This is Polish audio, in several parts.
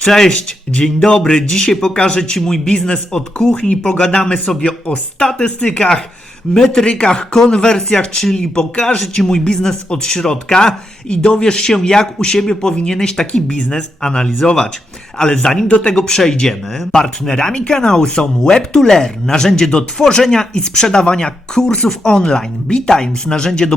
Cześć, dzień dobry. Dzisiaj pokażę Ci mój biznes od kuchni. Pogadamy sobie o statystykach, metrykach, konwersjach, czyli pokażę Ci mój biznes od środka i dowiesz się, jak u siebie powinieneś taki biznes analizować. Ale zanim do tego przejdziemy, partnerami kanału są Web2Learn, narzędzie do tworzenia i sprzedawania kursów online, BeTimes, narzędzie do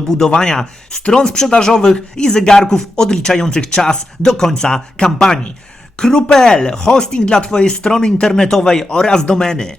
budowania stron sprzedażowych i zegarków odliczających czas do końca kampanii. Kru.pl, hosting dla Twojej strony internetowej oraz domeny.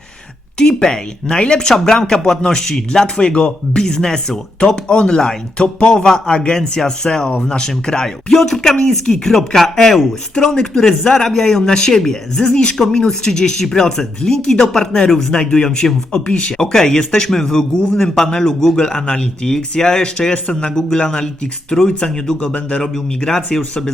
TPay, najlepsza bramka płatności dla Twojego biznesu. Top Online, topowa agencja SEO w naszym kraju. PiotrKamiński.eu, strony, które zarabiają na siebie ze zniżką minus 30%. Linki do partnerów znajdują się w opisie. Ok, jesteśmy w głównym panelu Google Analytics. Ja jeszcze jestem na Google Analytics trójce, niedługo będę robił migrację, już sobie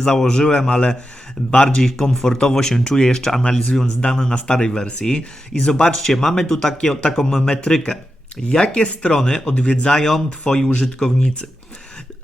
założyłem, ale bardziej komfortowo się czuję jeszcze analizując dane na starej wersji. I zobaczcie, mamy tu takie, taką metrykę. Jakie strony odwiedzają Twoi użytkownicy?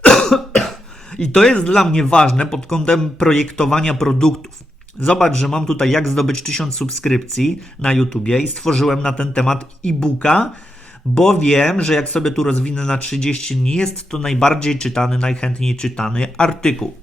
I to jest dla mnie ważne pod kątem projektowania produktów. Zobacz, że mam tutaj jak zdobyć 1000 subskrypcji na YouTubie i stworzyłem na ten temat e-booka, bo wiem, że jak sobie tu rozwinę na 30 dni, jest to najbardziej czytany, najchętniej czytany artykuł.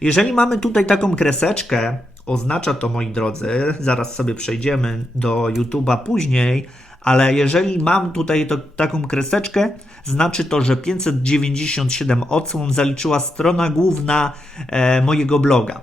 Jeżeli mamy tutaj taką kreseczkę, oznacza to, moi drodzy, zaraz sobie przejdziemy do YouTube'a później, ale jeżeli mam tutaj to, taką kreseczkę, znaczy to, że 597 odsłon zaliczyła strona główna e, mojego bloga.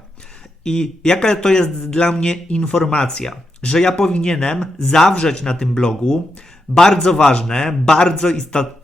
I jaka to jest dla mnie informacja? Że ja powinienem zawrzeć na tym blogu bardzo ważne, bardzo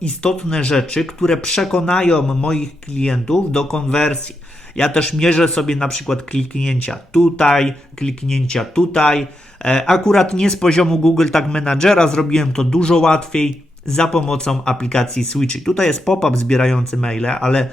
istotne rzeczy, które przekonają moich klientów do konwersji. Ja też mierzę sobie na przykład kliknięcia tutaj, kliknięcia tutaj. E, akurat nie z poziomu Google Tag Managera, zrobiłem to dużo łatwiej za pomocą aplikacji Switchy. Tutaj jest pop-up zbierający maile, ale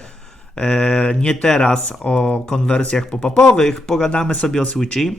e, nie teraz o konwersjach pop-upowych. Pogadamy sobie o Switchy.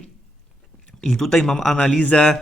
I tutaj mam analizę.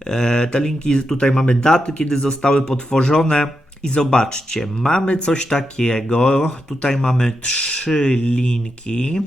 E, te linki, tutaj mamy daty, kiedy zostały potworzone i zobaczcie, mamy coś takiego. Tutaj mamy trzy linki.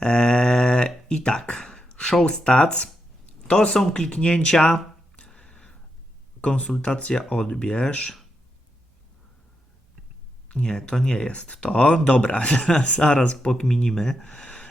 Eee, I tak, show stats to są kliknięcia. Konsultacja odbierz. Nie, to nie jest to. Dobra, zaraz pokminimy.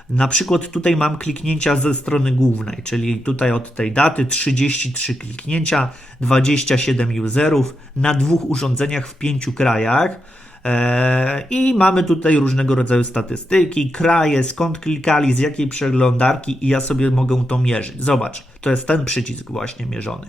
Na przykład tutaj mam kliknięcia ze strony głównej, czyli tutaj od tej daty 33 kliknięcia, 27 userów na dwóch urządzeniach w pięciu krajach. Eee, I mamy tutaj różnego rodzaju statystyki, kraje, skąd klikali, z jakiej przeglądarki i ja sobie mogę to mierzyć. Zobacz, to jest ten przycisk właśnie mierzony.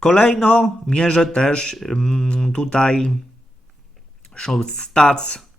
Kolejno mierzę też mm, tutaj show stats,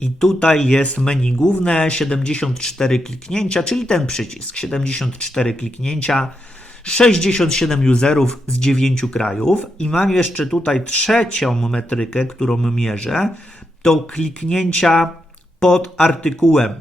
i tutaj jest menu główne, 74 kliknięcia, czyli ten przycisk, 74 kliknięcia, 67 userów z 9 krajów. I mam jeszcze tutaj trzecią metrykę, którą mierzę, to kliknięcia pod artykułem.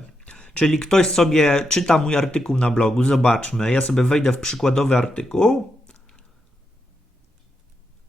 Czyli ktoś sobie czyta mój artykuł na blogu, zobaczmy, ja sobie wejdę w przykładowy artykuł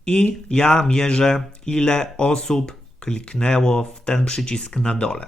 i ja mierzę ile osób kliknęło w ten przycisk na dole.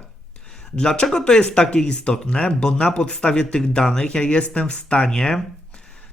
Dlaczego to jest takie istotne? Bo na podstawie tych danych ja jestem w stanie,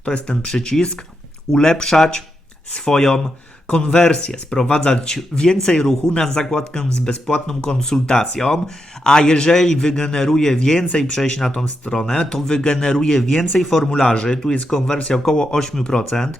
to jest ten przycisk, ulepszać swoją konwersję, sprowadzać więcej ruchu na zakładkę z bezpłatną konsultacją, a jeżeli wygeneruje więcej przejść na tą stronę, to wygeneruje więcej formularzy, tu jest konwersja około 8%,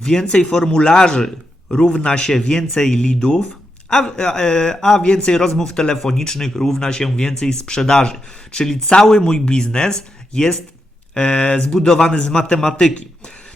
więcej formularzy równa się więcej leadów, a, a, a, więcej rozmów telefonicznych równa się więcej sprzedaży. Czyli cały mój biznes jest e, zbudowany z matematyki.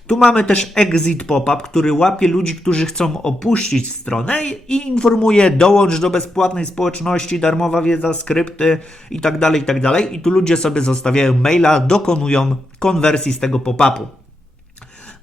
Tu mamy też exit pop-up, który łapie ludzi, którzy chcą opuścić stronę i informuje dołącz do bezpłatnej społeczności, darmowa wiedza, skrypty itd., tak itd. Tak I tu ludzie sobie zostawiają maila, dokonują konwersji z tego pop-upu.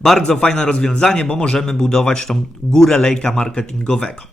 Bardzo fajne rozwiązanie, bo możemy budować tą górę lejka marketingowego.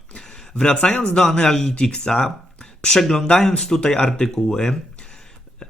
Wracając do Analyticsa, przeglądając tutaj artykuły,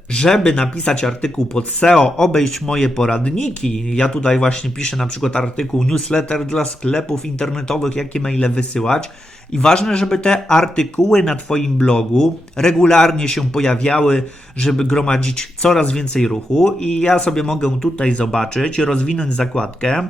żeby napisać artykuł pod SEO, obejść moje poradniki. Ja tutaj właśnie piszę na przykład artykuł newsletter dla sklepów internetowych, jakie maile wysyłać. I ważne, żeby te artykuły na Twoim blogu regularnie się pojawiały, żeby gromadzić coraz więcej ruchu. I ja sobie mogę tutaj zobaczyć, rozwinąć zakładkę.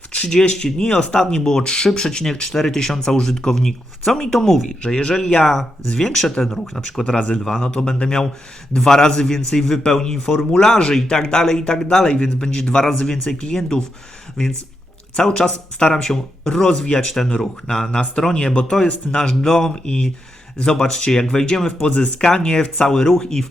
W 30 dni ostatni było 3,4 tysiąca użytkowników. Co mi to mówi? Że jeżeli ja zwiększę ten ruch, na przykład razy dwa, no to będę miał dwa razy więcej wypełnień formularzy i tak dalej, i tak dalej, więc będzie dwa razy więcej klientów, więc cały czas staram się rozwijać ten ruch na, na stronie, bo to jest nasz dom i zobaczcie, jak wejdziemy w pozyskanie, w cały ruch i w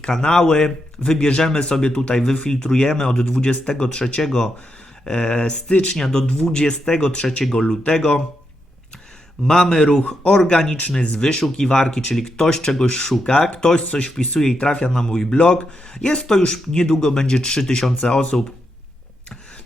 kanały, wybierzemy sobie tutaj, wyfiltrujemy od 23 e, stycznia do 23 lutego. Mamy ruch organiczny z wyszukiwarki, czyli ktoś czegoś szuka, ktoś coś wpisuje i trafia na mój blog. Jest to już niedługo będzie 3000 osób.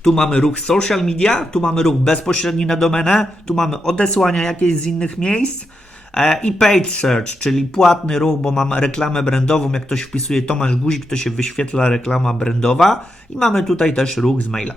Tu mamy ruch social media, tu mamy ruch bezpośredni na domenę, tu mamy odesłania jakieś z innych miejsc e, i paid search, czyli płatny ruch, bo mam reklamę brandową. Jak ktoś wpisuje Tomasz Guzik, to się wyświetla reklama brandowa i mamy tutaj też ruch z maila.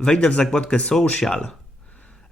Wejdę w zakładkę social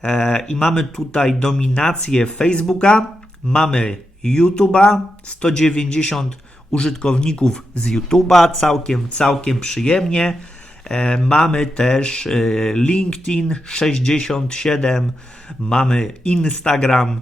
e, i mamy tutaj dominację Facebooka, mamy YouTube'a, 190 użytkowników z YouTube'a, całkiem, całkiem przyjemnie. E, mamy też e, LinkedIn 67, mamy Instagram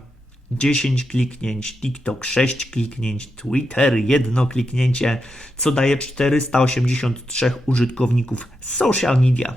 10 kliknięć, TikTok 6 kliknięć, Twitter jedno kliknięcie, co daje 483 użytkowników social media.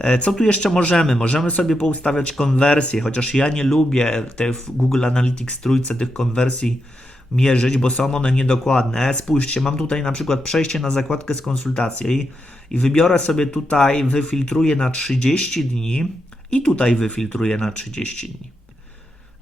E, co tu jeszcze możemy? Możemy sobie poustawiać konwersje, chociaż ja nie lubię te w Google Analytics trójce tych konwersji mierzyć, bo są one niedokładne. Spójrzcie, mam tutaj na przykład przejście na zakładkę z konsultacji i wybiorę sobie tutaj, wyfiltruję na 30 dni i tutaj wyfiltruję na 30 dni.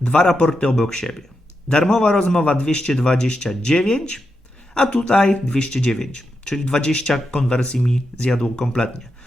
Dwa raporty obok siebie. Darmowa rozmowa 229, a tutaj 209, czyli 20 konwersji mi zjadło kompletnie.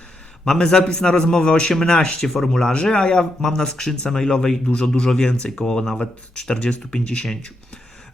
Mamy zapis na rozmowę 18 formularzy, a ja mam na skrzynce mailowej dużo, dużo więcej, koło nawet 40-50.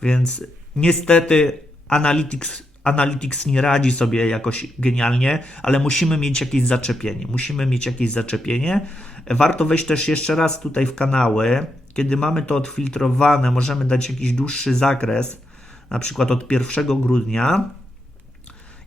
Więc niestety Analytics, Analytics nie radzi sobie jakoś genialnie, ale musimy mieć jakieś zaczepienie. Musimy mieć jakieś zaczepienie. Warto wejść też jeszcze raz tutaj w kanały. Kiedy mamy to odfiltrowane, możemy dać jakiś dłuższy zakres, na przykład od 1 grudnia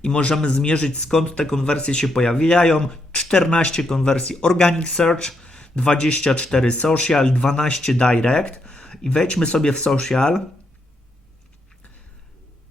i możemy zmierzyć skąd te konwersje się pojawiają. 14 konwersji Organic Search, 24 Social, 12 Direct i wejdźmy sobie w Social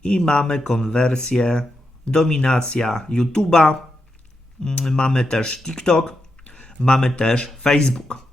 i mamy konwersję, dominacja YouTube'a, mm, mamy też TikTok, mamy też Facebook.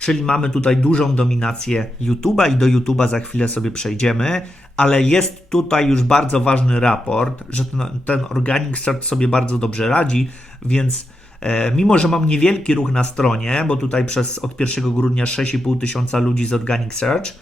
Czyli mamy tutaj dużą dominację YouTube'a i do YouTube'a za chwilę sobie przejdziemy, ale jest tutaj już bardzo ważny raport, że ten, ten Organic Search sobie bardzo dobrze radzi, więc e, mimo, że mam niewielki ruch na stronie, bo tutaj przez od 1 grudnia 6,5 tysiąca ludzi z Organic Search,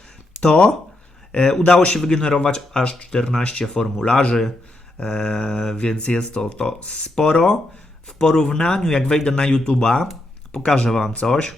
to E, udało się wygenerować aż 14 formularzy, e, więc jest to, to sporo. W porównaniu, jak wejdę na YouTube'a, pokażę Wam coś.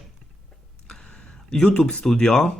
YouTube Studio,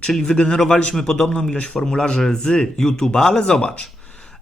czyli wygenerowaliśmy podobną ilość formularzy z YouTube'a, ale zobacz,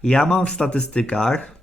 ja mam w statystykach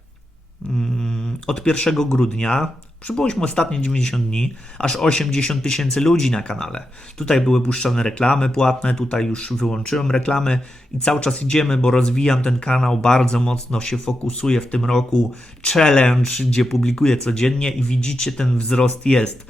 mm, od 1 grudnia Przypuśćmy ostatnie 90 dni, aż 80 tysięcy ludzi na kanale. Tutaj były puszczane reklamy płatne, tutaj już wyłączyłem reklamy i cały czas idziemy, bo rozwijam ten kanał bardzo mocno, się fokusuję w tym roku. Challenge, gdzie publikuję codziennie i widzicie, ten wzrost jest.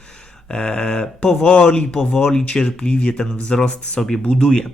E, powoli, powoli, cierpliwie ten wzrost sobie buduję.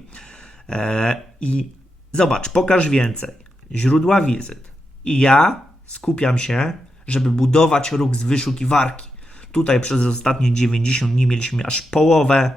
E, I zobacz, pokaż więcej. Źródła wizyt. I ja skupiam się żeby budować ruch z wyszukiwarki. Tutaj przez ostatnie 90 dni mieliśmy aż połowę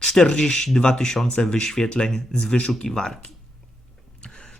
42 tysiące wyświetleń z wyszukiwarki.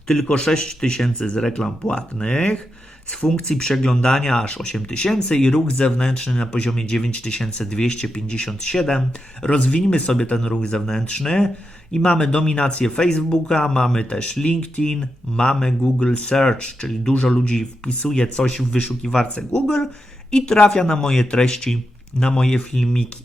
Tylko 6 tysięcy z reklam płatnych, z funkcji przeglądania aż 8 tysięcy i ruch zewnętrzny na poziomie 9257. Rozwijmy sobie ten ruch zewnętrzny i mamy dominację Facebooka, mamy też LinkedIn, mamy Google Search, czyli dużo ludzi wpisuje coś w wyszukiwarce Google i trafia na moje treści, na moje filmiki.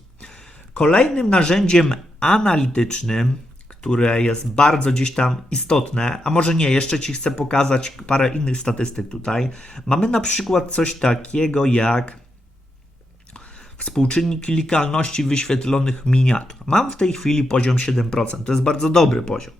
Kolejnym narzędziem analitycznym, które jest bardzo gdzieś tam istotne, a może nie, jeszcze Ci chcę pokazać parę innych statystyk tutaj. Mamy na przykład coś takiego jak współczynnik klikalności wyświetlonych miniatur. Mam w tej chwili poziom 7%, to jest bardzo dobry poziom.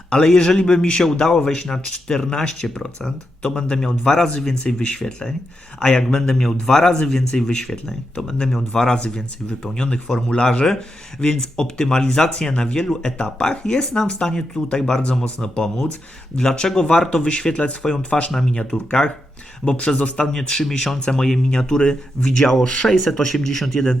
Ale jeżeli by mi się udało wejść na 14%, to będę miał dwa razy więcej wyświetleń, a jak będę miał dwa razy więcej wyświetleń, to będę miał dwa razy więcej wypełnionych formularzy, więc optymalizacja na wielu etapach jest nam w stanie tutaj bardzo mocno pomóc. Dlaczego warto wyświetlać swoją twarz na miniaturkach? Bo przez ostatnie 3 miesiące moje miniatury widziało 681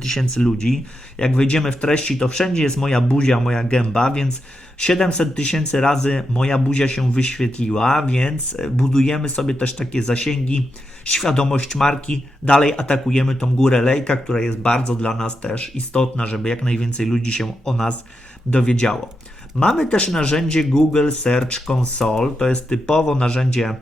tysięcy ludzi. Jak wejdziemy w treści, to wszędzie jest moja buzia, moja gęba, więc 700 tysięcy razy moja buzia się wyświetliła, więc budujemy sobie też takie zasięgi, świadomość marki. Dalej atakujemy tą górę lejka, która jest bardzo dla nas też istotna, żeby jak najwięcej ludzi się o nas dowiedziało. Mamy też narzędzie Google Search Console. To jest typowo narzędzie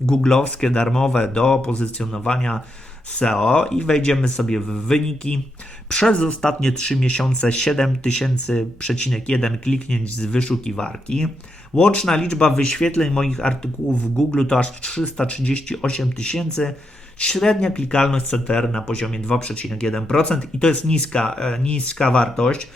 googlowskie, darmowe do pozycjonowania SEO i wejdziemy sobie w wyniki. Przez ostatnie 3 miesiące 7000,1 kliknięć z wyszukiwarki. Łączna liczba wyświetleń moich artykułów w Google to aż 338 tysięcy. Średnia klikalność CTR na poziomie 2,1% i to jest niska, e, niska wartość.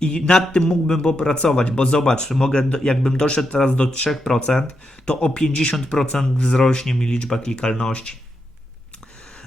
I nad tym mógłbym popracować, bo zobacz, mogę, jakbym doszedł teraz do 3%, to o 50% wzrośnie mi liczba klikalności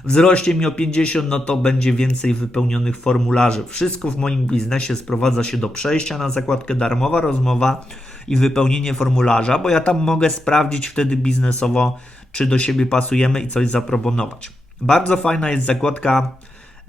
wzrośnie mi o 50, no to będzie więcej wypełnionych formularzy. Wszystko w moim biznesie sprowadza się do przejścia na zakładkę darmowa rozmowa i wypełnienie formularza, bo ja tam mogę sprawdzić wtedy biznesowo, czy do siebie pasujemy i coś zaproponować. Bardzo fajna jest zakładka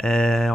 e,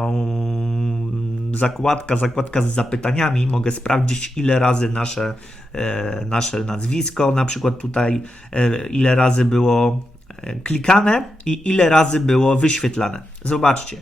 zakładka, zakładka z zapytaniami. Mogę sprawdzić, ile razy nasze, e, nasze nazwisko, na przykład tutaj, e, ile razy było klikane i ile razy było wyświetlane. Zobaczcie.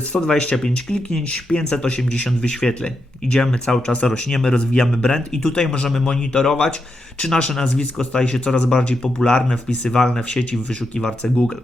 125 kliknięć, 580 wyświetleń. Idziemy cały czas, rośniemy, rozwijamy brand i tutaj możemy monitorować, czy nasze nazwisko staje się coraz bardziej popularne, wpisywalne w sieci w wyszukiwarce Google.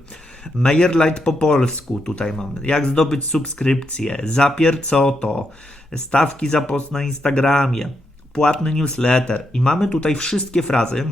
Meyerlight po polsku tutaj mamy. Jak zdobyć subskrypcję, zapier co to, stawki za post na Instagramie, płatny newsletter i mamy tutaj wszystkie frazy,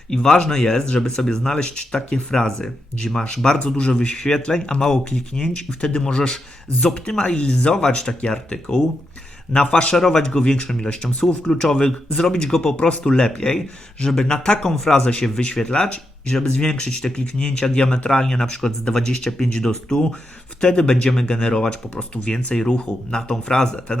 i ważne jest, żeby sobie znaleźć takie frazy, gdzie masz bardzo dużo wyświetleń, a mało kliknięć, i wtedy możesz zoptymalizować taki artykuł, nafaszerować go większą ilością słów kluczowych, zrobić go po prostu lepiej, żeby na taką frazę się wyświetlać i żeby zwiększyć te kliknięcia diametralnie, na przykład z 25 do 100, wtedy będziemy generować po prostu więcej ruchu na tą frazę. Ten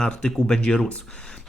artykuł będzie rósł.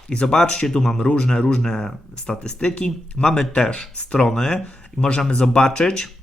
I zobaczcie, tu mam różne, różne statystyki. Mamy też strony i możemy zobaczyć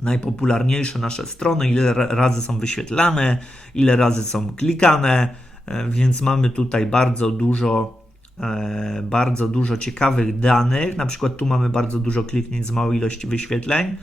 najpopularniejsze nasze strony, ile razy są wyświetlane, ile razy są klikane, e, więc mamy tutaj bardzo dużo e, bardzo dużo ciekawych danych. Na przykład tu mamy bardzo dużo kliknięć z małej ilości wyświetleń.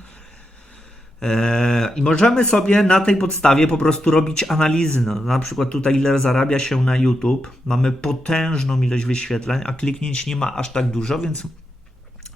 I możemy sobie na tej podstawie po prostu robić analizy. No, na przykład tutaj ile zarabia się na YouTube. Mamy potężną ilość wyświetleń, a kliknięć nie ma aż tak dużo, więc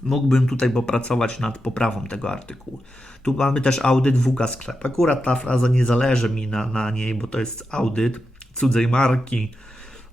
mógłbym tutaj popracować nad poprawą tego artykułu. Tu mamy też audyt WK Sklep. Akurat ta fraza nie zależy mi na, na niej, bo to jest audyt cudzej marki,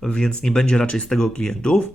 więc nie będzie raczej z tego klientów.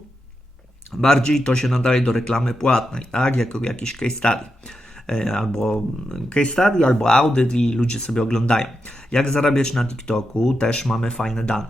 Bardziej to się nadaje do reklamy płatnej, tak? Jako jakiś case study. E, albo case study, albo audyt i ludzie sobie oglądają. Jak zarabiać na TikToku, też mamy fajne dane.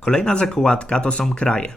Kolejna zakładka to są kraje.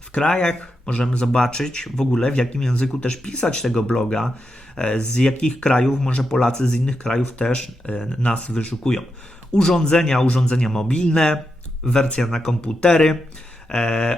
W krajach możemy zobaczyć w ogóle, w jakim języku też pisać tego bloga, e, z jakich krajów, może Polacy z innych krajów też e, nas wyszukują. Urządzenia, urządzenia mobilne, wersja na komputery.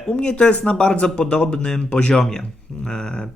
U mnie to jest na bardzo podobnym poziomie.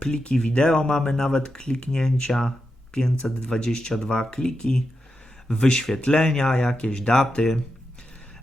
Pliki wideo mamy nawet kliknięcia, 522 kliki, wyświetlenia, jakieś daty.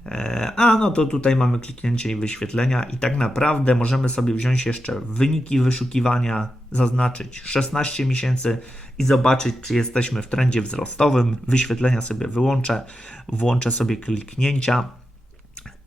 E, a no to tutaj mamy kliknięcie i wyświetlenia, i tak naprawdę możemy sobie wziąć jeszcze wyniki wyszukiwania, zaznaczyć 16 miesięcy i zobaczyć, czy jesteśmy w trendzie wzrostowym. Wyświetlenia sobie wyłączę, włączę sobie kliknięcia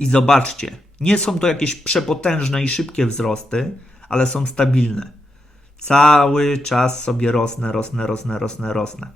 i zobaczcie, nie są to jakieś przepotężne i szybkie wzrosty, ale są stabilne. Cały czas sobie rosnę, rosnę, rosnę, rosnę, rosnę.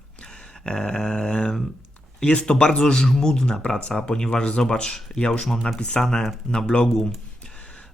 Jest to bardzo żmudna praca, ponieważ zobacz, ja już mam napisane na blogu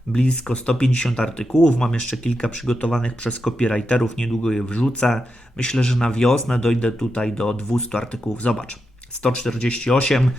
blisko 150 artykułów. Mam jeszcze kilka przygotowanych przez copywriterów, niedługo je wrzucę. Myślę, że na wiosnę dojdę tutaj do 200 artykułów. Zobacz, 148.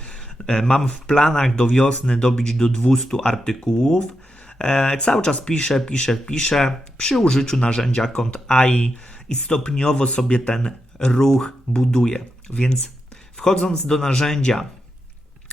E, mam w planach do wiosny dobić do 200 artykułów. E, cały czas piszę, piszę, piszę przy użyciu narzędzia kont AI i stopniowo sobie ten ruch buduję. Więc wchodząc do narzędzia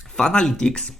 Fanalytics,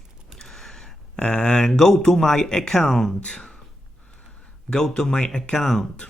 e, go to my account. Go to my account.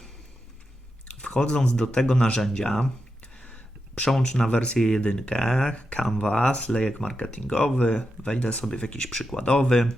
Wchodząc do tego narzędzia, przełącz na wersję jedynkę, Canvas, lejek marketingowy, wejdę sobie w jakiś przykładowy,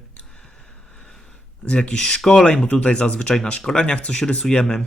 z jakichś szkoleń, bo tutaj zazwyczaj na szkoleniach coś rysujemy.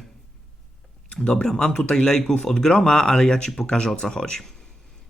Dobra, mam tutaj lejków od groma, ale ja Ci pokażę o co chodzi.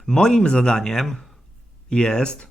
Moim zadaniem jest.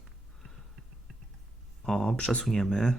O, przesuniemy.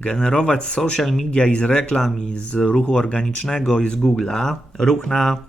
Generować social media i z reklam, i z ruchu organicznego, i z Google'a. Ruch na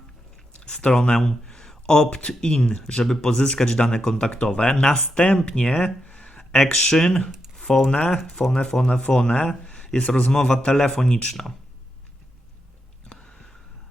stronę opt-in, żeby pozyskać dane kontaktowe. Następnie action, phone, phone, phone, phone jest rozmowa telefoniczna.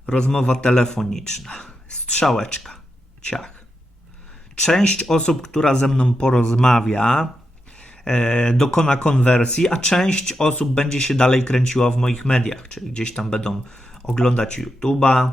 Rozmowa telefoniczna. Strzałeczka. Ciach. Część osób, która ze mną porozmawia, e, dokona konwersji, a część osób będzie się dalej kręciła w moich mediach, czyli gdzieś tam będą oglądać YouTube'a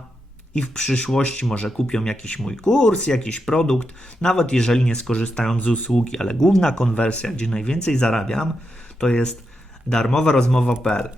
i w przyszłości może kupią jakiś mój kurs, jakiś produkt, nawet jeżeli nie skorzystają z usługi, ale główna konwersja, gdzie najwięcej zarabiam, to jest darmowa rozmowa.pl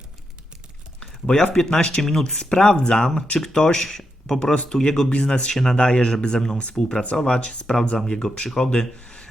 bo ja w 15 minut sprawdzam, czy ktoś po prostu jego biznes się nadaje, żeby ze mną współpracować, sprawdzam jego przychody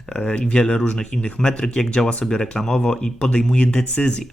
e, i wiele różnych innych metryk, jak działa sobie reklamowo i podejmuję decyzje.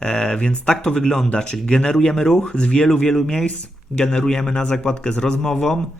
E, więc tak to wygląda, czyli generujemy ruch z wielu, wielu miejsc, generujemy na zakładkę z rozmową.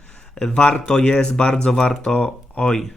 Warto jest, bardzo warto, oj,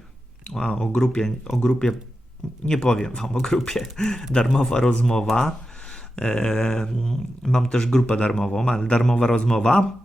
o grupie, o grupie, nie powiem Wam o grupie, darmowa rozmowa Mam też grupę darmową, ale darmowa rozmowa.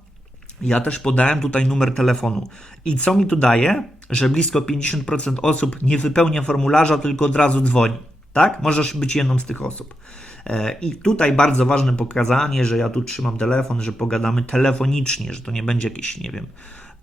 Ja też podałem tutaj numer telefonu. I co mi tu daje? Że blisko 50% osób nie wypełnia formularza, tylko od razu dzwoni. Tak? Możesz być jedną z tych osób. E, I tutaj bardzo ważne pokazanie, że ja tu trzymam telefon, że pogadamy telefonicznie, że to nie będzie jakieś, nie wiem,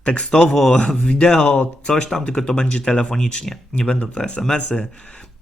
tekstowo, wideo, coś tam, tylko to będzie telefonicznie. Nie będą to SMS-y,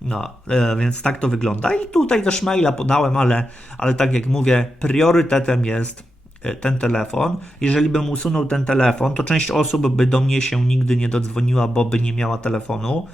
no, e, więc tak to wygląda. I tutaj też maila podałem, ale, ale tak jak mówię, priorytetem jest e, ten telefon. Jeżeli bym usunął ten telefon, to część osób by do mnie się nigdy nie dodzwoniła, bo by nie miała telefonu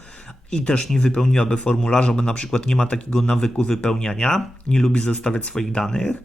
i też nie wypełniłaby formularza, bo na przykład nie ma takiego nawyku wypełniania, nie lubi zostawiać swoich danych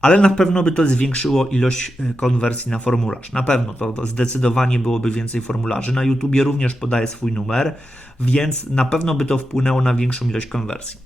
ale na pewno by to zwiększyło ilość e, konwersji na formularz. Na pewno to zdecydowanie byłoby więcej formularzy. Na YouTubie również podaję swój numer, więc na pewno by to wpłynęło na większą ilość konwersji.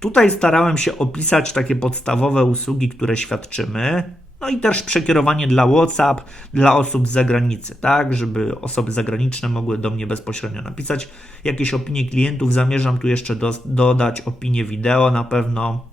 Tutaj starałem się opisać takie podstawowe usługi, które świadczymy. No i też przekierowanie dla WhatsApp, dla osób z zagranicy, tak, żeby osoby zagraniczne mogły do mnie bezpośrednio napisać jakieś opinie klientów. Zamierzam tu jeszcze do, dodać opinie wideo na pewno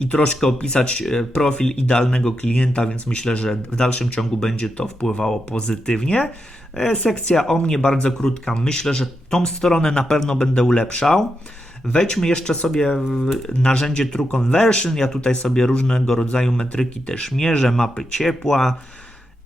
i troszkę opisać e, profil idealnego klienta, więc myślę, że w dalszym ciągu będzie to wpływało pozytywnie. E, sekcja o mnie bardzo krótka. Myślę, że tą stronę na pewno będę ulepszał. Wejdźmy jeszcze sobie w narzędzie True Conversion. Ja tutaj sobie różnego rodzaju metryki też mierzę, mapy ciepła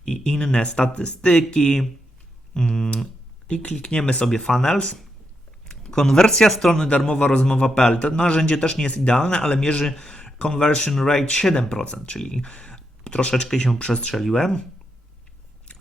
i inne statystyki. Mm, I klikniemy sobie Funnels. Konwersja strony darmowa rozmowa.pl. To narzędzie też nie jest idealne, ale mierzy conversion rate 7%, czyli troszeczkę się przestrzeliłem.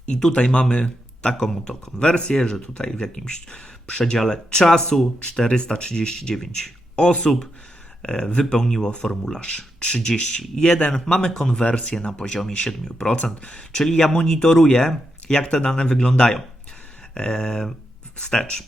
I tutaj mamy taką oto konwersję, że tutaj w jakimś przedziale czasu 439 osób e, wypełniło formularz 31. Mamy konwersję na poziomie 7%, czyli ja monitoruję, jak te dane wyglądają e, wstecz.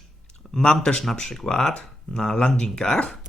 Mam też na przykład na landingach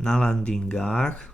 na landingach.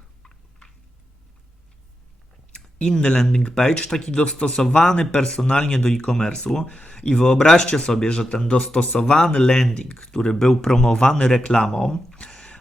Inny landing page, taki dostosowany personalnie do e-commerce'u. I wyobraźcie sobie, że ten dostosowany landing, który był promowany reklamą,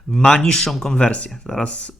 ma niższą konwersję. Zaraz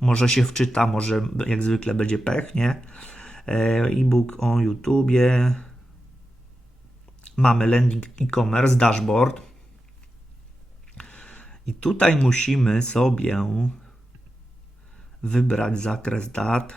może się wczyta, może jak zwykle będzie pech, nie? E, e-book o YouTubie. Mamy landing e-commerce, dashboard. I tutaj musimy sobie wybrać zakres dat.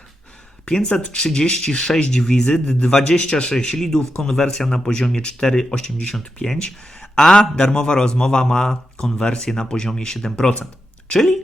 536 wizyt, 26 lidów, konwersja na poziomie 4,85, a darmowa rozmowa ma konwersję na poziomie 7%. Czyli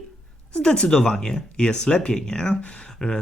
zdecydowanie jest lepiej, nie?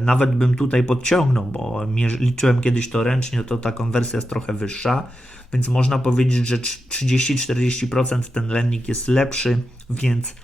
Nawet bym tutaj podciągnął, bo liczyłem kiedyś to ręcznie, to ta konwersja jest trochę wyższa, więc można powiedzieć, że 30-40% ten landing jest lepszy, więc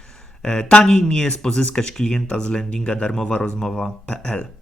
e, taniej mi jest pozyskać klienta z landinga darmowa rozmowa.pl.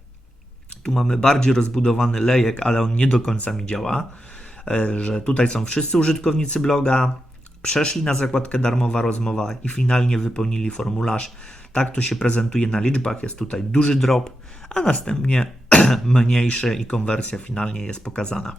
Tu mamy bardziej rozbudowany lejek, ale on nie do końca mi działa, e, że tutaj są wszyscy użytkownicy bloga, przeszli na zakładkę darmowa rozmowa i finalnie wypełnili formularz. Tak to się prezentuje na liczbach, jest tutaj duży drop, a następnie mniejszy i konwersja finalnie jest pokazana.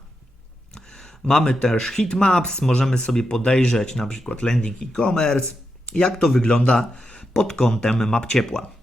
Mamy też heatmaps, możemy sobie podejrzeć na przykład landing e-commerce, jak to wygląda pod kątem map ciepła.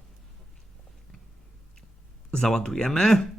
Załadujemy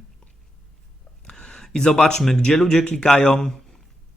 i zobaczmy, gdzie ludzie klikają,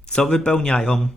co wypełniają.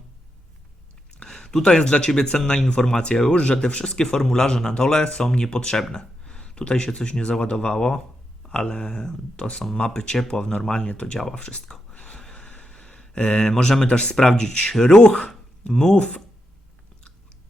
Tutaj jest dla Ciebie cenna informacja już, że te wszystkie formularze na dole są niepotrzebne. Tutaj się coś nie załadowało, ale to są mapy ciepła, normalnie to działa wszystko. E, możemy też sprawdzić ruch, move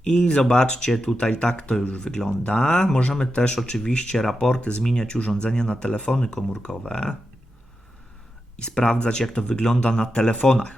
i zobaczcie, tutaj tak to już wygląda. Możemy też oczywiście raporty zmieniać urządzenia na telefony komórkowe i sprawdzać, jak to wygląda na telefonach.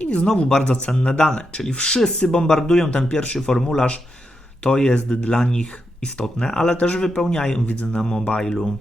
I znowu bardzo cenne dane, czyli wszyscy bombardują ten pierwszy formularz. To jest dla nich istotne, ale też wypełniają, widzę na mobilu,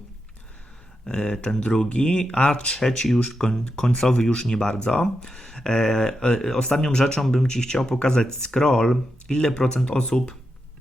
ten drugi, a trzeci już końcowy już nie bardzo. E, e, ostatnią rzeczą bym Ci chciał pokazać scroll, ile procent osób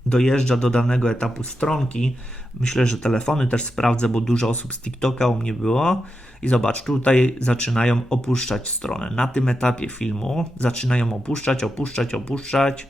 dojeżdża do danego etapu stronki. Myślę, że telefony też sprawdzę, bo dużo osób z TikToka u mnie było. I zobacz, tutaj zaczynają opuszczać stronę. Na tym etapie filmu zaczynają opuszczać, opuszczać, opuszczać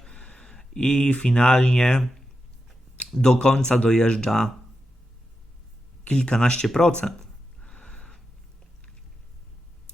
i finalnie do końca dojeżdża kilkanaście procent.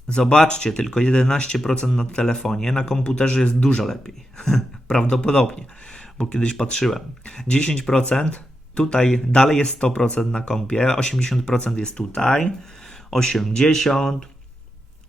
Zobaczcie, tylko 11% na telefonie, na komputerze jest dużo lepiej. Prawdopodobnie, bo kiedyś patrzyłem. 10%, tutaj dalej jest 100% na kompie, 80% jest tutaj, 80,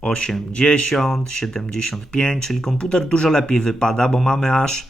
80, 75, czyli komputer dużo lepiej wypada, bo mamy aż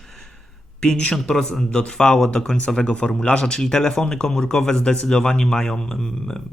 50% dotrwało do końcowego formularza, czyli telefony komórkowe zdecydowanie mają mm, mm,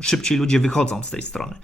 szybciej ludzie wychodzą z tej strony.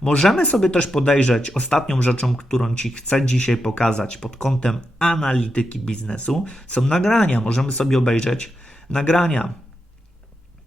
Możemy sobie też podejrzeć ostatnią rzeczą, którą Ci chcę dzisiaj pokazać pod kątem analityki biznesu, są nagrania. Możemy sobie obejrzeć nagrania.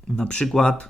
Na przykład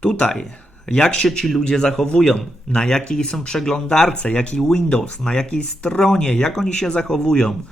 tutaj, jak się ci ludzie zachowują, na jakiej są przeglądarce, jaki Windows, na jakiej stronie, jak oni się zachowują.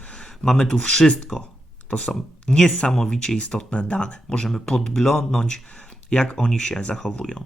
Mamy tu wszystko. To są niesamowicie istotne dane. Możemy podglądnąć, jak oni się zachowują.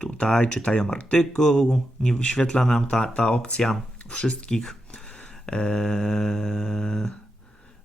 Tutaj czytają artykuł, nie wyświetla nam ta, ta opcja wszystkich, e,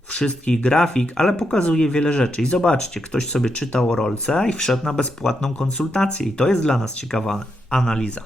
wszystkich grafik, ale pokazuje wiele rzeczy. I zobaczcie, ktoś sobie czytał o rolce i wszedł na bezpłatną konsultację. I to jest dla nas ciekawa analiza.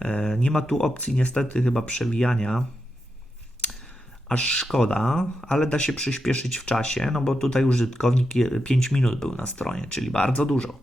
E, nie ma tu opcji niestety chyba przewijania. Aż szkoda, ale da się przyspieszyć w czasie, no bo tutaj użytkownik 5 minut był na stronie, czyli bardzo dużo.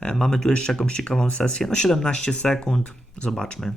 E, mamy tu jeszcze jakąś ciekawą sesję. No 17 sekund. Zobaczmy.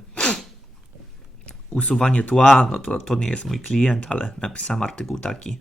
Usuwanie tła, no to, to nie jest mój klient, ale napisałem artykuł taki.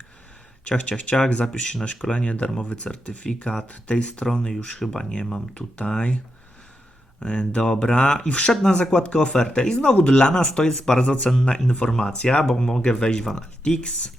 Ciach, ciach, ciach, zapisz się na szkolenie, darmowy certyfikat. Tej strony już chyba nie mam tutaj. E, dobra, i wszedł na zakładkę ofertę. I znowu dla nas to jest bardzo cenna informacja, bo mogę wejść w Analytics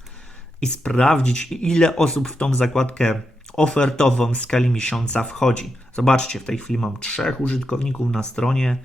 i sprawdzić, ile osób w tą zakładkę ofertową w skali miesiąca wchodzi. Zobaczcie, w tej chwili mam trzech użytkowników na stronie,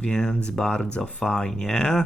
więc bardzo fajnie.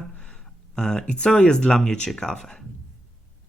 E, I co jest dla mnie ciekawe?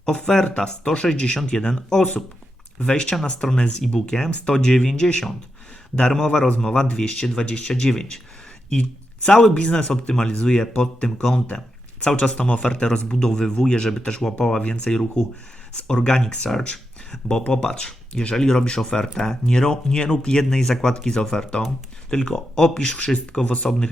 Oferta 161 osób. Wejścia na stronę z e-bookiem 190. Darmowa rozmowa 229. I cały biznes optymalizuje pod tym kątem. Cały czas tą ofertę rozbudowywuje, żeby też łapała więcej ruchu z Organic Search bo popatrz, jeżeli robisz ofertę, nie, ro, nie rób jednej zakładki z ofertą, tylko opisz wszystko w osobnych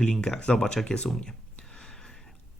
linkach. Zobacz, jak jest u mnie.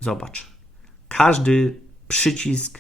Zobacz. Każdy przycisk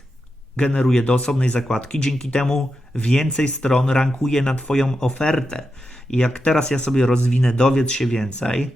generuje do osobnej zakładki. Dzięki temu więcej stron rankuje na Twoją ofertę. I jak teraz ja sobie rozwinę, dowiedz się więcej,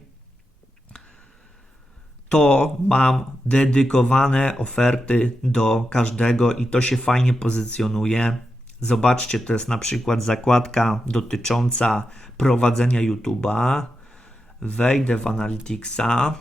to mam dedykowane oferty do każdego i to się fajnie pozycjonuje. Zobaczcie, to jest na przykład zakładka dotycząca prowadzenia YouTube'a. Wejdę w Analyticsa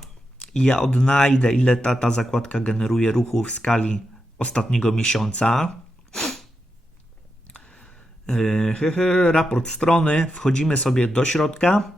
i ja odnajdę, ile ta, ta zakładka generuje ruchu w skali ostatniego miesiąca. Yy, raport strony, wchodzimy sobie do środka.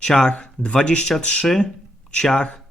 Ciach 23, ciach.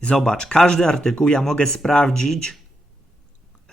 Zobacz, każdy artykuł ja mogę sprawdzić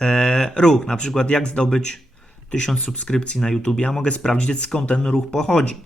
e, ruch, na przykład jak zdobyć 1000 subskrypcji na YouTube. Ja mogę sprawdzić skąd ten ruch pochodzi.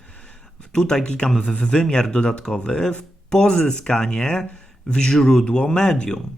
Tutaj klikam w wymiar dodatkowy, w pozyskanie w źródło medium.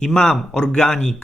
I mam organic,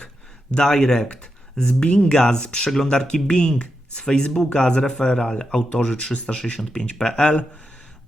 direct, z Binga, z przeglądarki Bing, z Facebooka, z referral, autorzy 365.pl.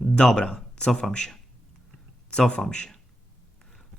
Dobra, cofam się. Cofam się.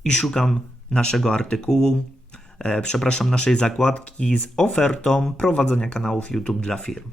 I szukam naszego artykułu, e, przepraszam, naszej zakładki z ofertą prowadzenia kanałów YouTube dla firm.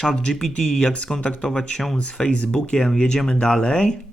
Chat GPT, jak skontaktować się z Facebookiem, jedziemy dalej.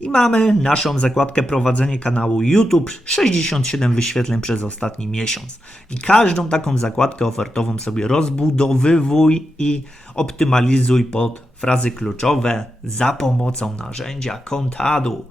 I mamy naszą zakładkę prowadzenie kanału YouTube, 67 wyświetleń przez ostatni miesiąc. I każdą taką zakładkę ofertową sobie rozbudowywuj i optymalizuj pod frazy kluczowe za pomocą narzędzia Contadu.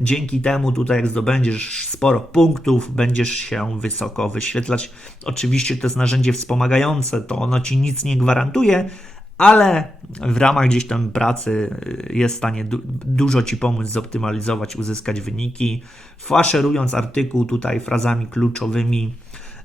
Dzięki temu tutaj jak zdobędziesz sporo punktów, będziesz się wysoko wyświetlać. Oczywiście to jest narzędzie wspomagające, to ono ci nic nie gwarantuje, ale w ramach gdzieś tam pracy y, jest w stanie du dużo Ci pomóc zoptymalizować, uzyskać wyniki, faszerując artykuł tutaj frazami kluczowymi.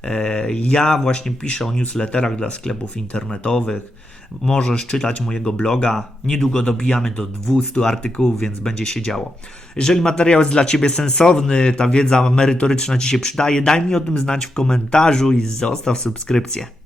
E, Ja właśnie piszę o newsletterach dla sklepów internetowych. Możesz czytać mojego bloga. Niedługo dobijamy do 200 artykułów, więc będzie się działo. Jeżeli materiał jest dla Ciebie sensowny, ta wiedza merytoryczna Ci się przydaje, daj mi o tym znać w komentarzu i zostaw subskrypcję.